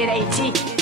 it AT.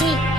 一。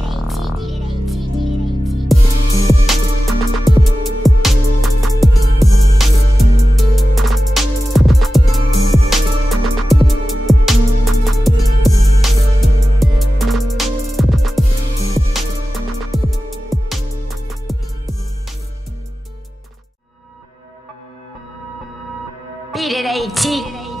Beat it, AT.